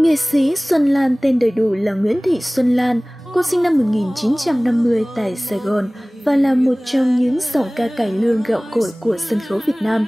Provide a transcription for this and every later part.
Nghệ sĩ Xuân Lan tên đầy đủ là Nguyễn Thị Xuân Lan, cô sinh năm 1950 tại Sài Gòn và là một trong những giọng ca cải lương gạo cội của sân khấu Việt Nam.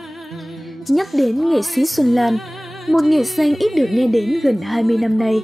Nhắc đến nghệ sĩ Xuân Lan, một nghệ danh ít được nghe đến gần 20 năm nay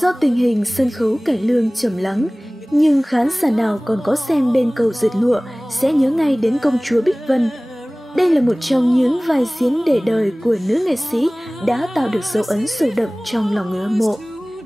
do tình hình sân khấu cải lương trầm lắng, nhưng khán giả nào còn có xem bên cầu dệt lụa sẽ nhớ ngay đến công chúa Bích Vân. Đây là một trong những vai diễn để đời của nữ nghệ sĩ đã tạo được dấu ấn sâu đậm trong lòng người hâm mộ.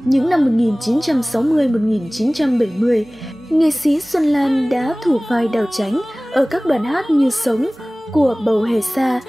Những năm 1960-1970, nghệ sĩ Xuân Lan đã thủ vai đào tránh ở các đoàn hát như Sống của Bầu Hề Sa,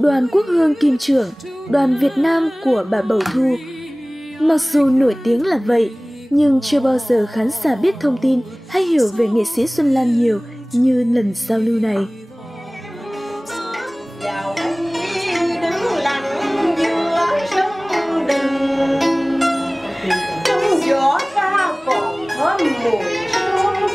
đoàn Quốc Hương Kim Trưởng, đoàn Việt Nam của bà Bầu Thu. Mặc dù nổi tiếng là vậy, nhưng chưa bao giờ khán giả biết thông tin hay hiểu về nghệ sĩ Xuân Lan nhiều như lần giao lưu này.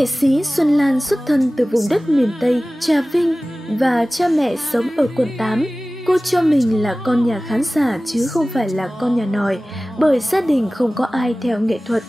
Nghệ sĩ Xuân Lan xuất thân từ vùng đất miền Tây, Trà Vinh và cha mẹ sống ở quận 8. Cô cho mình là con nhà khán giả chứ không phải là con nhà nòi bởi gia đình không có ai theo nghệ thuật.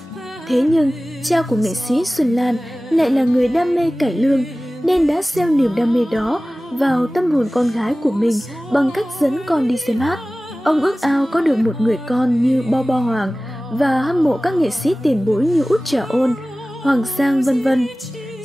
Thế nhưng, cha của nghệ sĩ Xuân Lan lại là người đam mê cải lương nên đã gieo niềm đam mê đó vào tâm hồn con gái của mình bằng cách dẫn con đi xem hát. Ông ước ao có được một người con như Bo Bo Hoàng và hâm mộ các nghệ sĩ tiền bối như Út Trà Ôn, Hoàng Giang vân vân.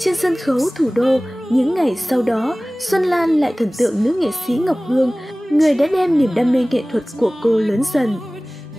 Trên sân khấu thủ đô, những ngày sau đó, Xuân Lan lại thần tượng nữ nghệ sĩ Ngọc Hương, người đã đem niềm đam mê nghệ thuật của cô lớn dần.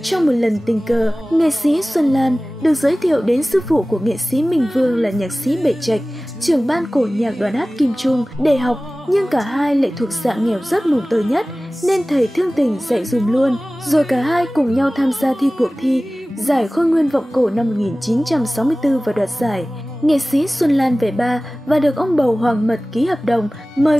Trong một lần tình cờ, nghệ sĩ Xuân Lan được giới thiệu đến sư phụ của nghệ sĩ Minh Vương là nhạc sĩ Bể Trạch, trưởng ban cổ nhạc đoàn hát Kim Trung để học, nhưng cả hai lại thuộc dạng nghèo rất mồm tơi nhất, nên thầy thương tình dạy dùm luôn. Rồi cả hai cùng nhau tham gia thi cuộc thi Giải Khôi Nguyên Vọng Cổ năm 1964 và đoạt giải. Nghệ sĩ Xuân Lan về ba và được ông bầu Hoàng Mật ký hợp đồng mời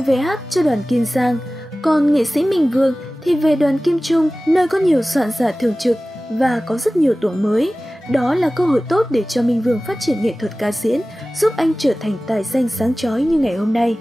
về hát cho đoàn Kiên Giang. Còn nghệ sĩ Minh Vương thì về đoàn Kim Trung nơi có nhiều soạn giả thường trực và có rất nhiều tuồng mới. Đó là cơ hội tốt để cho Minh Vương phát triển nghệ thuật ca diễn, giúp anh trở thành tài danh sáng chói như ngày hôm nay.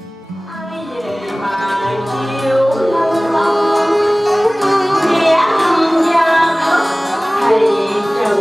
Sau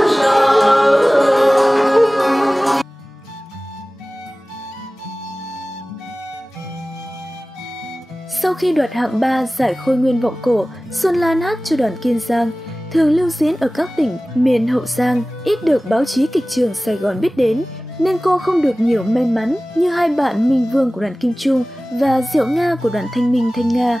khi đoạt hạng 3 giải Khôi Nguyên Vọng Cổ, Xuân Lan hát cho đoàn Kiên Giang, thường lưu diễn ở các tỉnh miền Hậu Giang, ít được báo chí kịch trường Sài Gòn biết đến, nên cô không được nhiều may mắn như hai bạn Minh Vương của đoàn Kim Trung và Diệu Nga của đoàn Thanh Minh Thanh Nga.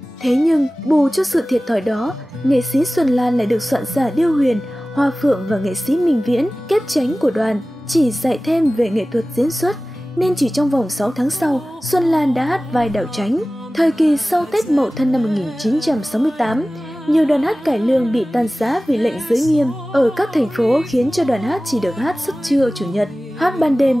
Thế nhưng, bù cho sự thiệt thòi đó, nghệ sĩ Xuân Lan lại được soạn giả Điêu Huyền, Hoa Phượng và nghệ sĩ Minh Viễn, kết tránh của đoàn, chỉ dạy thêm về nghệ thuật diễn xuất, nên chỉ trong vòng 6 tháng sau, Xuân Lan đã hát vai đảo tránh. Thời kỳ sau Tết Mậu Thân năm 1968, nhiều đoàn hát cải lương bị tan giá vì lệnh giới nghiêm ở các thành phố khiến cho đoàn hát chỉ được hát sức trưa chủ nhật. Hát ban đêm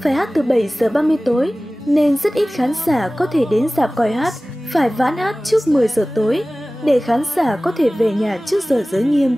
phải hát từ 7 giờ 30 tối nên rất ít khán giả có thể đến dạp coi hát, phải vãn hát trước 10 giờ tối để khán giả có thể về nhà trước giờ giới nghiêm.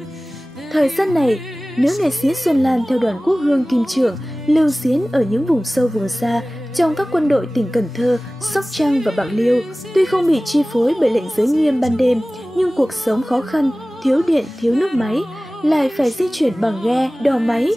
Thời gian này, nữ nghệ sĩ Xuân Lan theo đoàn quốc hương Kim Trưởng lưu diễn ở những vùng sâu vùng xa trong các quân đội tỉnh Cần Thơ, Sóc Trăng và Bạc Liêu. Tuy không bị chi phối bởi lệnh giới nghiêm ban đêm, nhưng cuộc sống khó khăn, thiếu điện, thiếu nước máy, lại phải di chuyển bằng ghe, đò máy,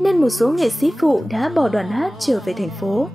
nên một số nghệ sĩ phụ đã bỏ đoàn hát trở về thành phố.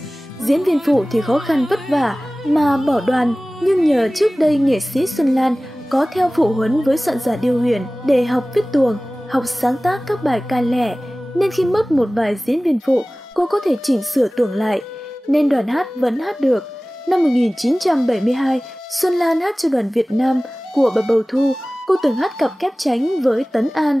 Diễn viên phụ thì khó khăn vất vả mà bỏ đoàn, nhưng nhờ trước đây nghệ sĩ Xuân Lan có theo phụ huấn với soạn giả Điêu Huyền để học viết tuồng, học sáng tác các bài ca lẻ, nên khi mất một vài diễn viên phụ, cô có thể chỉnh sửa tuồng lại, nên đoàn hát vẫn hát được. Năm 1972, Xuân Lan hát cho đoàn Việt Nam của bà Bầu Thu, cô từng hát cặp kép tránh với Tấn An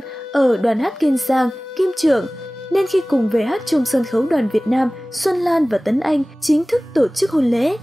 ở đoàn hát Kiên Giang, Kim Trưởng, nên khi cùng về hát chung sân khấu đoàn Việt Nam, Xuân Lan và Tấn Anh chính thức tổ chức hôn lễ.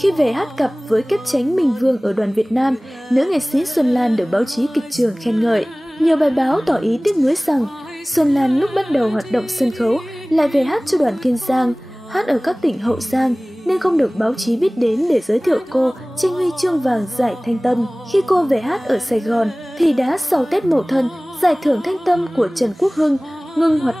Khi về hát cặp với kép tránh Minh Vương ở đoàn Việt Nam, nữ nghệ sĩ Xuân Lan được báo chí kịch trường khen ngợi. Nhiều bài báo tỏ ý tiếc nuối rằng Xuân Lan lúc bắt đầu hoạt động sân khấu lại về hát cho đoàn Kiên Giang, hát ở các tỉnh Hậu Giang nên không được báo chí biết đến để giới thiệu cô tranh huy chương vàng giải Thanh Tâm. Khi cô về hát ở Sài Gòn thì đã sau Tết Mậu Thân, giải thưởng Thanh Tâm của Trần Quốc Hưng ngưng hoạt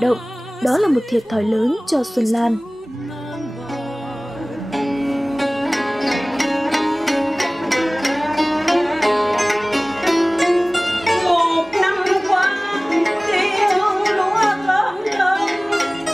động. Đó là một thiệt thòi lớn cho Xuân Lan.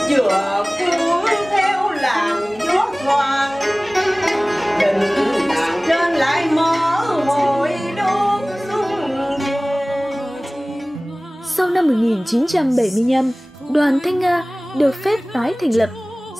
Sau 1975, đoàn Thanh Nga được phép tái thành lập.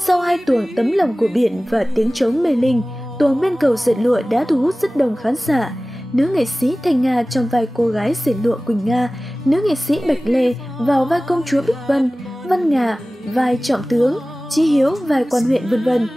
Sau hai tuồng tấm lòng của biển và tiếng trống mê linh, tuồng bên cầu dệt lụa đã thu hút rất đông khán giả. Nữ nghệ sĩ Thanh Nga trong vai cô gái dệt lụa Quỳnh Nga, nữ nghệ sĩ Bạch Lê vào vai công chúa Bích Vân, Văn Nga vai trọng tướng, Chí Hiếu vai quan huyện vân vân.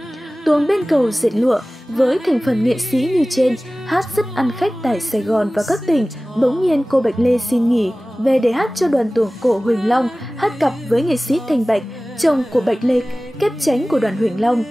Tuồng bên cầu dệt lụa với thành phần nghệ sĩ như trên, hát rất ăn khách tại Sài Gòn và các tỉnh, bỗng nhiên cô Bạch Lê xin nghỉ về để hát cho đoàn tuồng cổ Huỳnh Long, hát cặp với nghệ sĩ Thành Bạch, chồng của Bạch Lê, kép tránh của đoàn Huỳnh Long.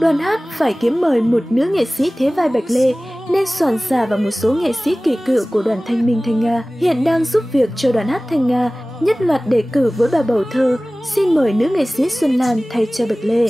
Đoàn hát phải kiếm mời một nữ nghệ sĩ thế vai Bạch Lê, nên soạn giả và một số nghệ sĩ kỳ cựu của đoàn Thanh Minh Thanh Nga hiện đang giúp việc cho đoàn hát Thanh Nga nhất loạt đề cử với bà bầu thơ xin mời nữ nghệ sĩ Xuân Lan thay cho Bạch Lê.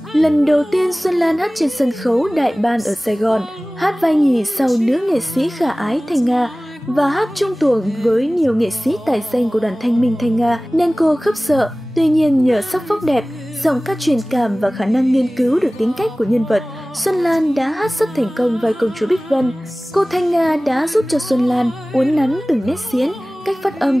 Lần đầu tiên Xuân Lan hát trên sân khấu Đại Ban ở Sài Gòn, hát vai nhì sau nữ nghệ sĩ khả ái Thanh Nga và hát chung tuồng với nhiều nghệ sĩ tài danh của đoàn Thanh Minh Thanh Nga nên cô khấp sợ. Tuy nhiên nhờ sắc phóc đẹp, giọng ca truyền cảm và khả năng nghiên cứu được tính cách của nhân vật, Xuân Lan đã hát rất thành công vai công chúa Bích Vân. Cô Thanh Nga đã giúp cho Xuân Lan uốn nắn từng nét diễn, cách phát âm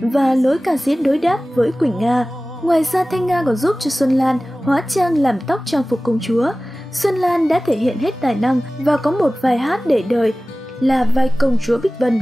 và lối ca diễn đối đáp với Quỳnh Nga. Ngoài ra Thanh Nga còn giúp cho Xuân Lan hóa trang làm tóc trang phục công chúa. Xuân Lan đã thể hiện hết tài năng và có một vài hát để đời là vai công chúa Bích Vân.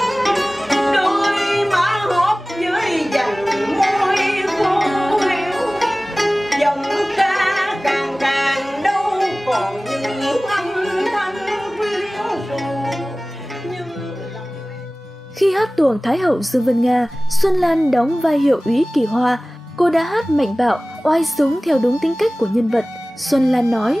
Hoàng Thái hậu Dương Vân Nga, Xuân Lan đóng vai hiệu úy Kỳ Hoa. Cô đã hát mạnh bạo, oai súng theo đúng tính cách của nhân vật. Xuân Lan nói,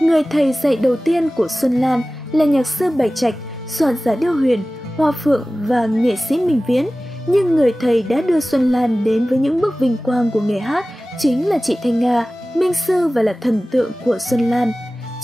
người thầy dạy đầu tiên của Xuân Lan là nhạc sư Bạch Trạch, soạn giả Điêu Huyền, Hoa Phượng và nghệ sĩ Minh Viễn. Nhưng người thầy đã đưa Xuân Lan đến với những bước vinh quang của nghề hát chính là chị Thanh Nga, minh sư và là thần tượng của Xuân Lan.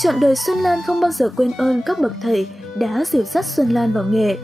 Chọn đời Xuân Lan không bao giờ quên ơn các bậc thầy đã dìu dắt Xuân Lan vào nghề.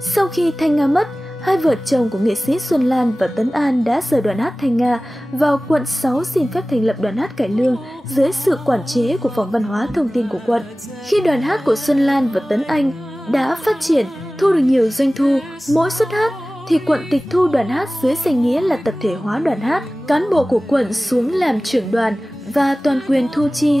Sau khi Thanh Nga mất, hai vợ chồng của nghệ sĩ Xuân Lan và Tấn An đã rời đoàn hát Thanh Nga vào quận 6 xin phép thành lập đoàn hát Cải Lương dưới sự quản chế của Phòng Văn hóa Thông tin của quận. Khi đoàn hát của Xuân Lan và Tấn Anh đã phát triển, thu được nhiều doanh thu, mỗi suất hát thì quận tịch thu đoàn hát dưới danh nghĩa là tập thể hóa đoàn hát, cán bộ của quận xuống làm trưởng đoàn và toàn quyền thu chi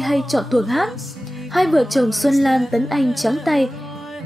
hay chọn tuồng hát. Hai vợ chồng Xuân Lan Tấn Anh trắng tay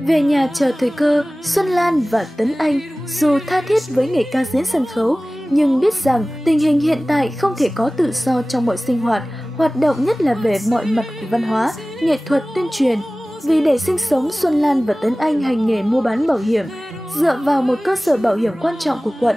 về nhà chờ thời cơ, Xuân Lan và Tấn Anh dù tha thiết với nghề ca diễn sân khấu, nhưng biết rằng tình hình hiện tại không thể có tự do trong mọi sinh hoạt, hoạt động nhất là về mọi mặt của văn hóa, nghệ thuật tuyên truyền. Vì để sinh sống, Xuân Lan và Tấn Anh hành nghề mua bán bảo hiểm, dựa vào một cơ sở bảo hiểm quan trọng của quận.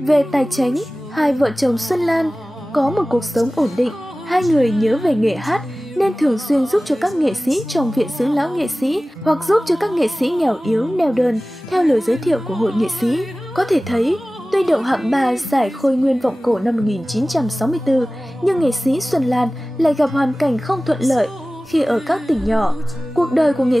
Về tài chính, hai vợ chồng Xuân Lan có một cuộc sống ổn định, hai người nhớ về nghề hát nên thường xuyên giúp cho các nghệ sĩ trong viện dưỡng lão nghệ sĩ hoặc giúp cho các nghệ sĩ nghèo yếu neo đơn theo lời giới thiệu của hội nghệ sĩ. Có thể thấy, tuy đậu hạng 3 giải Khôi Nguyên Vọng Cổ năm 1964, nhưng nghệ sĩ Xuân Lan lại gặp hoàn cảnh không thuận lợi khi ở các tỉnh nhỏ. Cuộc đời của nghệ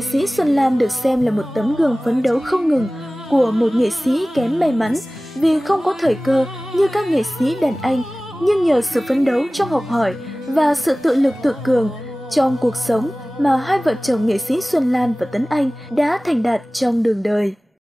sĩ Xuân Lan được xem là một tấm gương phấn đấu không ngừng của một nghệ sĩ kém may mắn vì không có thời cơ như các nghệ sĩ đàn anh, nhưng nhờ sự phấn đấu trong học hỏi và sự tự lực tự cường trong cuộc sống mà hai vợ chồng nghệ sĩ Xuân Lan và Tấn Anh đã thành đạt trong đường đời.